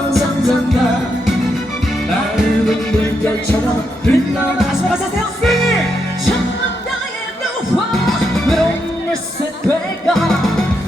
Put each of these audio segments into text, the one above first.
유황상상가 맑은 물결처럼 흘러가서 하세요. 천당의 노화 외로운 물새 되가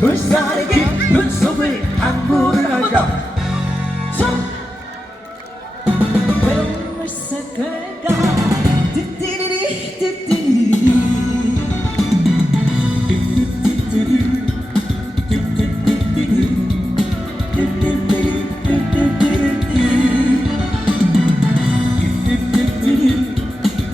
물살의 깊은 속을 항구를 할까 외로운 물새 되가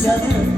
햇살에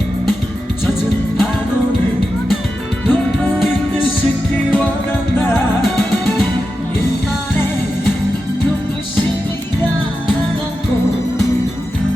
젖은 파도를 눈물인 듯이 끼워간다. 옛날에 눈부심이 가라고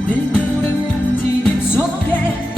늙은 튀김 속에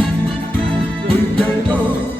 물결도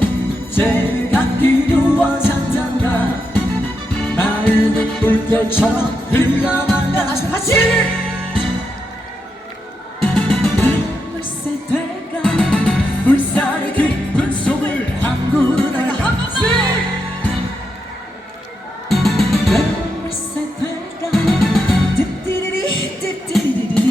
제각기 유황상장가 맑은 물결처럼 흘러간다 다시 같이